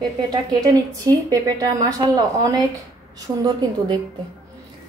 পেঁপেটা কেটে নিচ্ছি। পেঁপেটা মাসাল্লাহ অনেক সুন্দর কিন্তু দেখতে।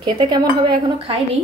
খেতে কেমন হবে এখনও খাইনি,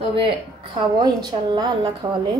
তবে খাব ইনশাল্লাহ আল্লাহ খাওয়ালে।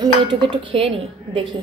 আমি এটুকু একটু খেয়ে নিই দেখি।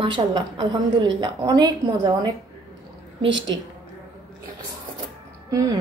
মাশাল্লাহ আলহামদুলিল্লাহ, অনেক মজা, অনেক মিষ্টি। হুম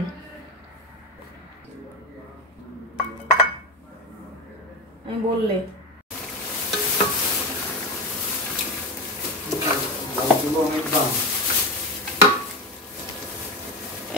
আমি বললে।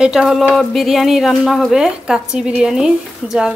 এটা হলো বিরিয়ানি রান্না হবে, কাচ্চি বিরিয়ানি, যার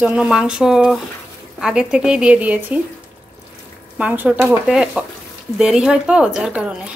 জন্য মাংস আগের থেকেই দিয়ে দিয়েছি। মাংসটা হতে দেরি হয় তো, যার কারণে।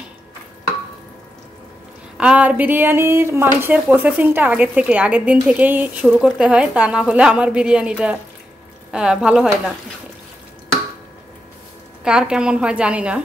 আর বিরিয়ানির মাংসের প্রসেসিংটা আগের থেকে, আগের দিন থেকেই শুরু করতে হয়, তা না হলে আমার বিরিয়ানিটা ভালো হয় না। কার কেমন হয় জানি না।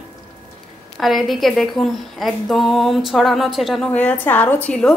আর এদিকে দেখুন, একদম ছড়ানো ছেটানো হয়ে আছে, আরও ছিল।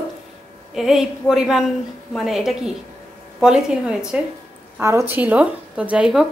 এই পরিমাণ মানে এটা কি, পলিথিন হয়েছে, আরও ছিল। তো যাই হোক,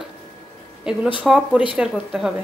এগুলো সব পরিষ্কার করতে হবে।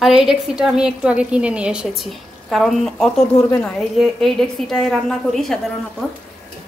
আর এই ডেক্সিটা আমি একটু আগে কিনে নিয়ে এসেছি। কারণ অত ধরবে না। এই যে, এই ডেক্সিটায় রান্না করি সাধারণত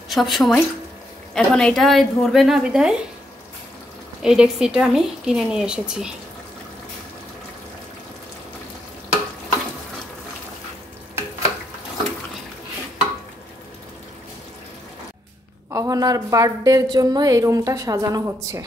সব সময়। এখন এইটা ধরবে না বিধায়। এই ডেক্সিটা আমি কিনে নিয়ে এসেছি। অহনার বার্থডের জন্য এই রুমটা সাজানো হচ্ছে।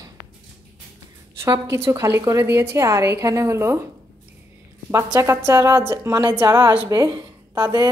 সব কিছু খালি করে দিয়েছি, আর এখানে হলো বাচ্চা কাচ্চারা মানে যারা আসবে, তাদের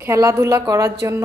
খেলাধুলা করার জন্য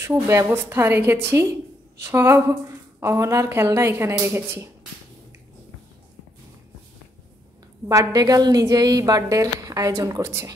সুব্যবস্থা রেখেছি। সব অহনার খেলনা এখানে রেখেছি। বার্থডে গার্ল নিজেই বার্থডের আয়োজন করছে।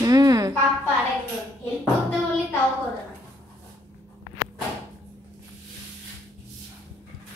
হুম।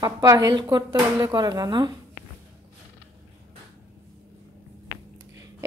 পাপ্পা হেল্প করতে বললে করে না না?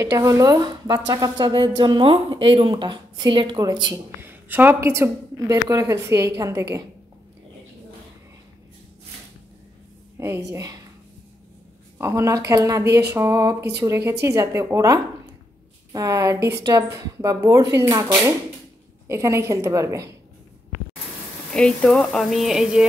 এটা হলো বাচ্চা কাচ্চাদের জন্য এই রুমটা সিলেক্ট করেছি। সব কিছু বের করে ফেলছি এইখান থেকে। এই যে, অহনার খেলনা দিয়ে সব কিছু রেখেছি যাতে ওরা ডিস্টার্ব বা বোর ফিল না করে, এখানেই খেলতে পারবে। এই তো আমি এই যে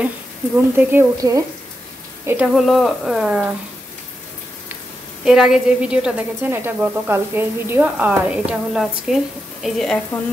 ঘুম থেকে উঠে, এটা হলো এর আগে যে ভিডিওটা দেখেছেন, এটা গতকালকের ভিডিও। আর এটা হলো আজকের। এই যে এখন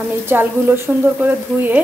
আমি চালগুলো সুন্দর করে ধুয়ে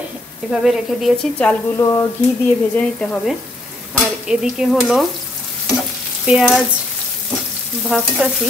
এভাবে রেখে দিয়েছি। চালগুলো ঘি দিয়ে ভেজে নিতে হবে। আর এদিকে হলো পেঁয়াজ ভাজতাছি।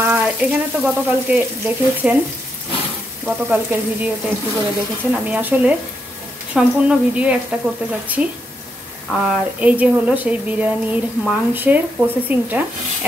আর এখানে তো গতকালকে দেখেছেন, গতকালকের ভিডিওতে একটু করে দেখেছেন। আমি আসলে সম্পূর্ণ ভিডিও একটা করতে যাচ্ছি। আর এই যে হলো সেই বিরিয়ানির মাংসের প্রসেসিংটা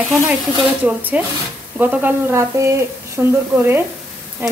এখনও একটু করে চলছে। গতকাল রাতে সুন্দর করে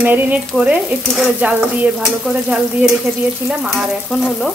ম্যারিনেট করে একটু করে জাল দিয়ে, ভালো করে জাল দিয়ে রেখে দিয়েছিলাম। আর এখন হলো,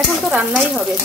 এখন তো রান্নাই হবে।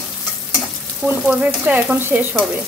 ফুল প্রসেসটা এখন শেষ হবে।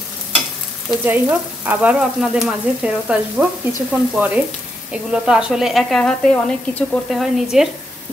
তো যাই হোক, আবারও আপনাদের মাঝে ফেরত আসব কিছুক্ষণ পরে। এগুলো তো আসলে একা হাতে অনেক কিছু করতে হয় নিজের,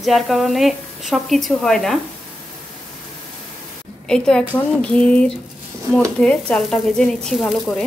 যার কারণে সব কিছু হয় না। এই তো এখন ঘির মধ্যে চালটা ভেজে নিচ্ছি ভালো করে।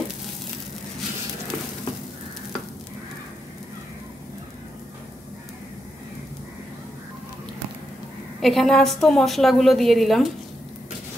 এখানে আস্ত মশলাগুলো দিয়ে দিলাম।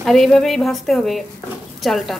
আর এইভাবেই ভাজতে হবে চালটা।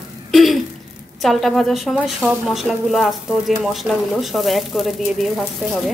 চালটা ভাজার সময় সব মশলাগুলো, আস্ত যে মশলাগুলো, সব অ্যাড করে দিয়ে দিয়ে ভাজতে হবে।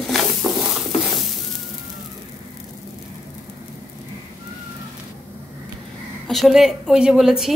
আসলে ওই যে বলেছি,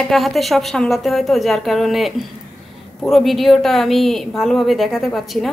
একা হাতে সব সামলাতে হয় তো, যার কারণে পুরো ভিডিওটা আমি ভালোভাবে দেখাতে পারছি না।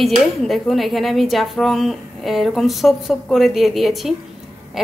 এই যে দেখুন, এখানে আমি জাফরং এরকম সোপ সোপ করে দিয়ে দিয়েছি।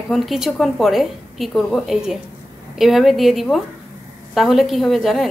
এখন কিছুক্ষণ পরে কি করব? এই যে, এভাবে দিয়ে দিব, তাহলে কি হবে জানেন?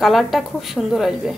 কালারটা খুব সুন্দর আসবে।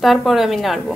তারপরে আমি নাড়ব।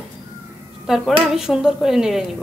তারপরে আমি সুন্দর করে নেড়ে নিব।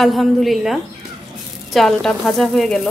আলহামদুলিল্লাহ, চালটা ভাজা হয়ে গেল।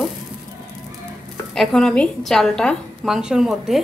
এখন আমি চালটা মাংসর মধ্যে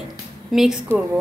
মিক্স করব।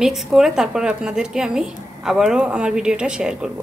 মিক্স করে তারপরে আপনাদেরকে আমি আবারও আমার ভিডিওটা শেয়ার করব।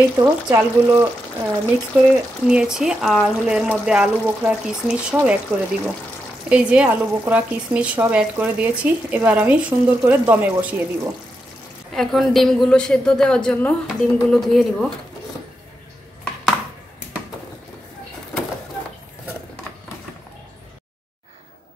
এই তো চালগুলো মিক্স করে নিয়েছি, আর হলে এর মধ্যে আলু, বোকরা, কিশমিশ সব অ্যাড করে দিব। এই যে আলু, বোকরা, কিশমিশ সব অ্যাড করে দিয়েছি, এবার আমি সুন্দর করে দমে বসিয়ে দিব। এখন ডিমগুলো সেদ্ধ দেওয়ার জন্য ডিমগুলো ধুয়ে নিব।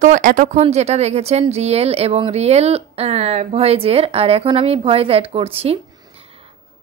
তো এতক্ষণ যেটা দেখেছেন রিয়েল এবং রিয়েল ভয়েজের, আর এখন আমি ভয়েস অ্যাড করছি।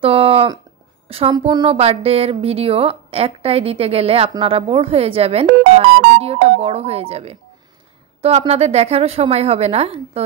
তো সম্পূর্ণ বার্থডের ভিডিও একটাই দিতে গেলে আপনারা বোর হয়ে যাবেন, আর ভিডিওটা বড় হয়ে যাবে। তো আপনাদের দেখারও সময় হবে না। তো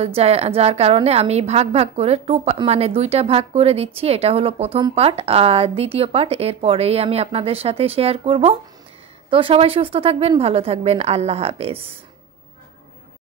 যার কারণে আমি ভাগ ভাগ করে টু মানে দুইটা ভাগ করে দিচ্ছি। এটা হলো প্রথম পার্ট, আর দ্বিতীয় পার্ট এর পরেই আমি আপনাদের সাথে শেয়ার করব। তো সবাই সুস্থ থাকবেন, ভালো থাকবেন। আল্লাহ হাফেজ।